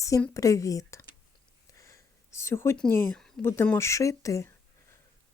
Всім привіт! Сьогодні будемо шити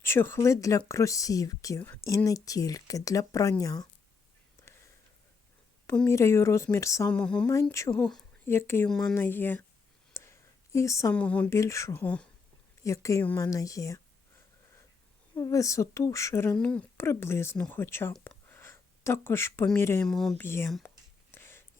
чохли для кросівків і не тільки для прання. Поміряю розмір самого меншого, який у мене є, і самого більшого, який у мене є. Висоту, ширину приблизно хоча б. Також поміряємо об'єм.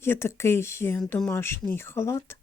Є такий домашній халат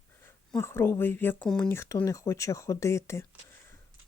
махровий, в якому ніхто не хоче ходити.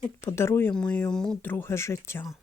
От подаруємо йому друге життя.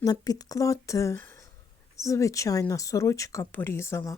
На підклад е, звичайна сорочка порізала.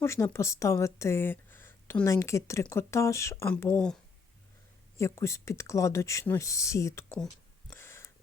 Можна поставити тоненький трикотаж або якусь підкладочну сітку.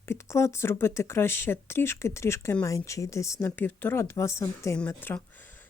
Підклад зробити краще трішки-трішки менший, десь на 1,5-2 см,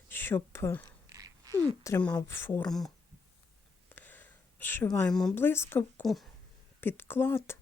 щоб ну, тримав форму. Вшиваємо блискавку, підклад.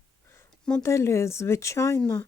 Модель звичайна,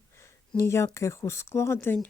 ніяких ускладень.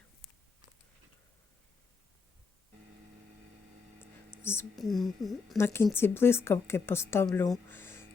На кінці блискавки поставлю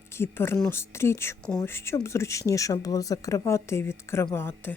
кіперну стрічку, щоб зручніше було закривати і відкривати.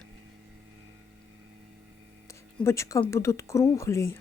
Бочка будуть круглі.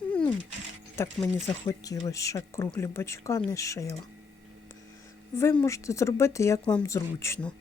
Ну, так мені захотілося, ще круглі бочка не шила. Ви можете зробити, як вам зручно.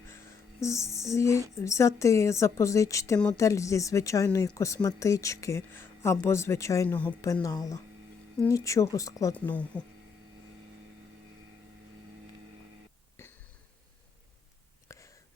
Взяти, запозичити модель зі звичайної косметички або звичайного пенала. Нічого складного.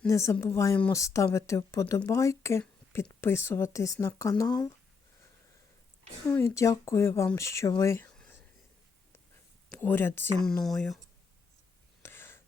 Не забуваємо ставити вподобайки, підписуватись на канал. Ну і дякую вам, що ви поряд зі мною.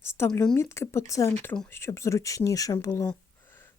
Ставлю мітки по центру, щоб зручніше було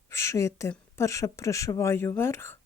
вшити. Перше пришиваю верх,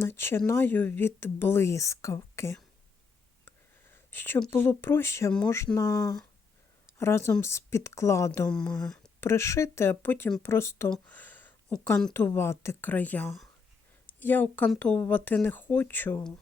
починаю від блискавки. Щоб було проще, можна разом з підкладом пришити, а потім просто окантувати края. Я окантовувати не хочу,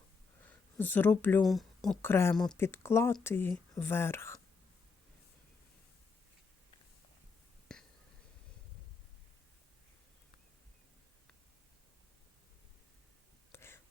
зроблю окремо підклад і верх.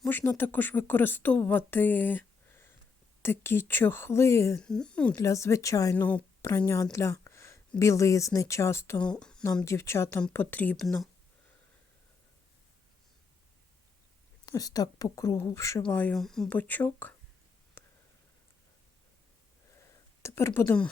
Можна також використовувати такі чохли ну, для звичайного прання, для білизни часто нам дівчатам потрібно. Ось так по кругу вшиваю бочок. Тепер будемо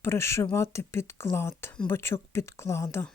пришивати підклад, бочок підклада.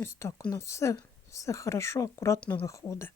Ось так у нас все, все хорошо, акуратно виходить.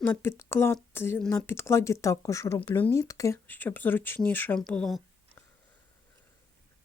На, підклад, на підкладі також роблю мітки, щоб зручніше було.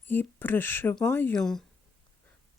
І пришиваю,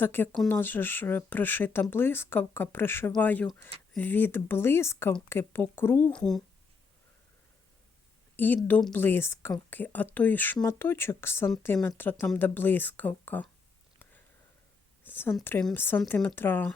так як у нас ж пришита блискавка, пришиваю від блискавки по кругу і до блискавки. А той шматочок сантиметра, там, де блискавка, сантиметра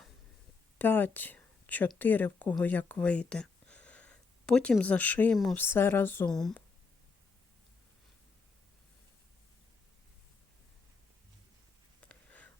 5-4, в кого як вийде. Потім зашиємо все разом.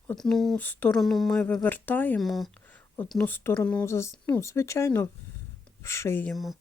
Одну сторону ми вивертаємо, одну сторону, ну, звичайно, вшиємо,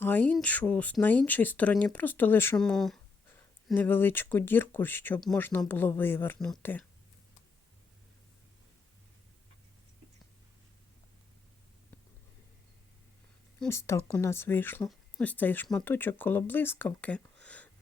а іншу на іншій стороні просто лишимо невеличку дірку, щоб можна було вивернути. Ось так у нас вийшло. Ось цей шматочок коло блискавки.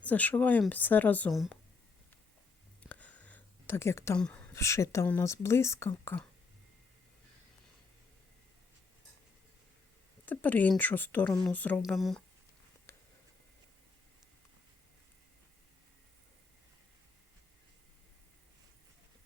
Зашиваємо все разом. Так як там вшита у нас блискавка. Тепер іншу сторону зробимо.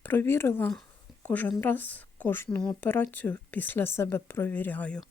Провірила кожен раз, кожну операцію після себе провіряю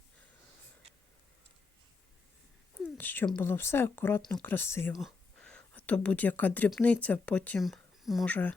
щоб було все акуратно, красиво. А то будь-яка дрібниця потім може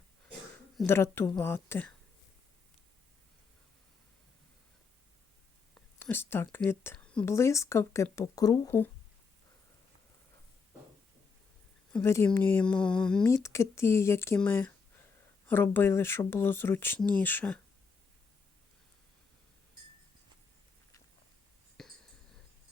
дратувати. Ось так від блискавки по кругу. Вирівнюємо мітки ті, які ми робили, щоб було зручніше.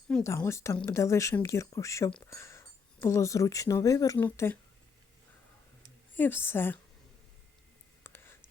Ну Да, ось так буде лишим дірку, щоб було зручно вивернути. І все.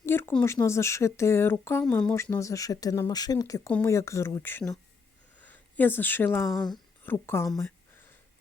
Дірку можна зашити руками, можна зашити на машинки, кому як зручно. Я зашила руками,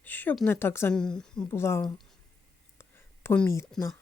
щоб не так була помітна.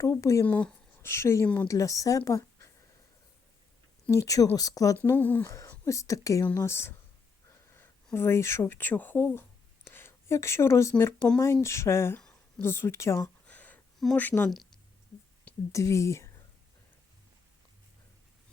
Пробуємо, шиємо для себе. Нічого складного. Ось такий у нас вийшов чохол. Якщо розмір поменше взуття, можна дві,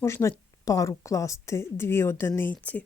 можна пару класти, дві одиниці.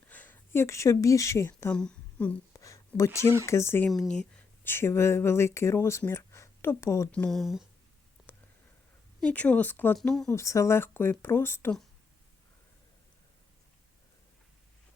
Якщо більші, там ботинки зимні чи великий розмір, то по одному. Нічого складного, все легко і просто.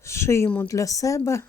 Шиємо для себе,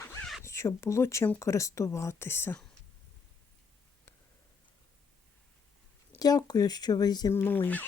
щоб було чим користуватися. Дякую, що ви зі мною.